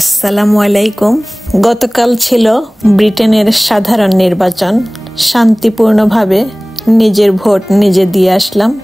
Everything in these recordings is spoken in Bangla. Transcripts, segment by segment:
আসসালামু আলাইকুম। গতকাল ছিল ব্রিটেনের সাধারণ নির্বাচন। শান্তিপূর্ণভাবে নিজের ভোট নিজে দিয়ে আসলাম।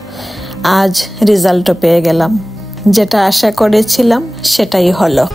আজ রেজাল্টও পেয়ে গেলাম। যেটা আশা করেছিলাম সেটাই হলো।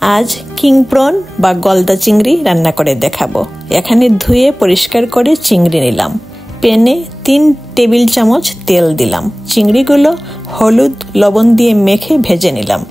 আজ কিংপ্রন বা গলদা চিংড়ি রান্না করে দেখাবো। এখানে ধুয়ে পরিষ্কার করে চিংড়ি নিলাম। প্যানে তিন টেবিল চামচ তেল দিলাম। চিংড়িগুলো হলুদ লবণ দিয়ে মেখে ভেজে নিলাম।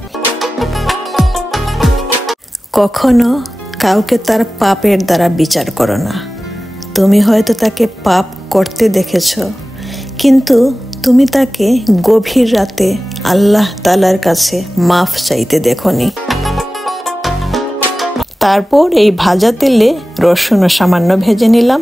কখনো কাউকে তার পাপের দ্বারা বিচার করো না। তুমি হয়তো তাকে পাপ করতে দেখেছ, কিন্তু তুমি তাকে গভীর রাতে আল্লাহ তালার কাছে মাফ চাইতে দেখনি। তারপর এই ভাজা তেলে রসুনও সামান্য ভেজে নিলাম,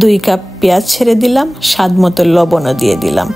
দুই কাপ পেঁয়াজ ছেড়ে দিলাম স্বাদ মতো লবণও দিয়ে দিলাম,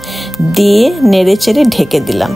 দিয়ে নেড়ে চেড়ে ঢেকে দিলাম।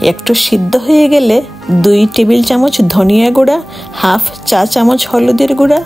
একটু সিদ্ধ হয়ে গেলে দুই টেবিল চামচ ধনিয়া গুঁড়া, হাফ চা চামচ হলুদের গুঁড়া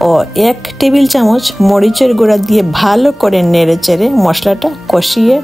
ও এক টেবিল চামচ মরিচের গুঁড়া দিয়ে ভালো করে নেড়ে চেড়ে মশলাটা কষিয়ে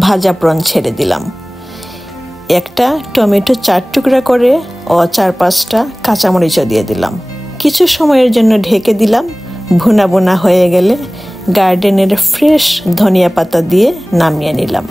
ভাজা প্রন ছেড়ে দিলাম। একটা টমেটো চার টুকরা করে ও চার পাঁচটা কাঁচামরিচও দিয়ে দিলাম। কিছু সময়ের জন্য ঢেকে দিলাম। ভুনা ভুনা হয়ে গেলে গার্ডেনের ফ্রেশ ধনিয়া পাতা দিয়ে নামিয়ে নিলাম।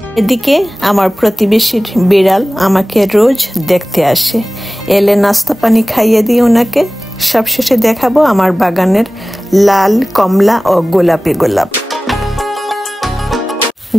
এদিকে আমার প্রতিবেশীর বিড়াল আমাকে রোজ দেখতে আসে। এলে নাস্তা পানি খাইয়ে দিই ওনাকে। সবশেষে দেখাবো আমার বাগানের লাল কমলা ও গোলাপি গোলাপ।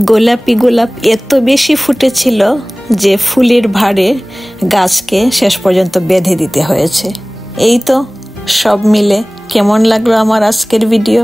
গোলাপি গোলাপ এত বেশি ফুটেছিল যে ফুলের ভারে গাছকে শেষ পর্যন্ত বেঁধে দিতে হয়েছে। এই তো সব মিলে কেমন লাগল আমার আজকের ভিডিও?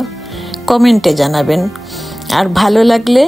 কমেন্টে জানাবেন। আর ভালো লাগলে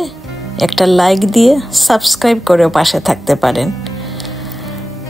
একটা লাইক দিয়ে সাবস্ক্রাইব করেও পাশে থাকতে পারেন।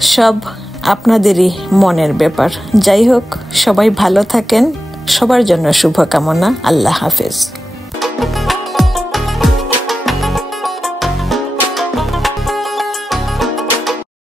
সব আপনাদেরই মনের ব্যাপার। যাই হোক, সবাই ভালো থাকেন। সবার জন্য শুভকামনা। আল্লাহ হাফেজ।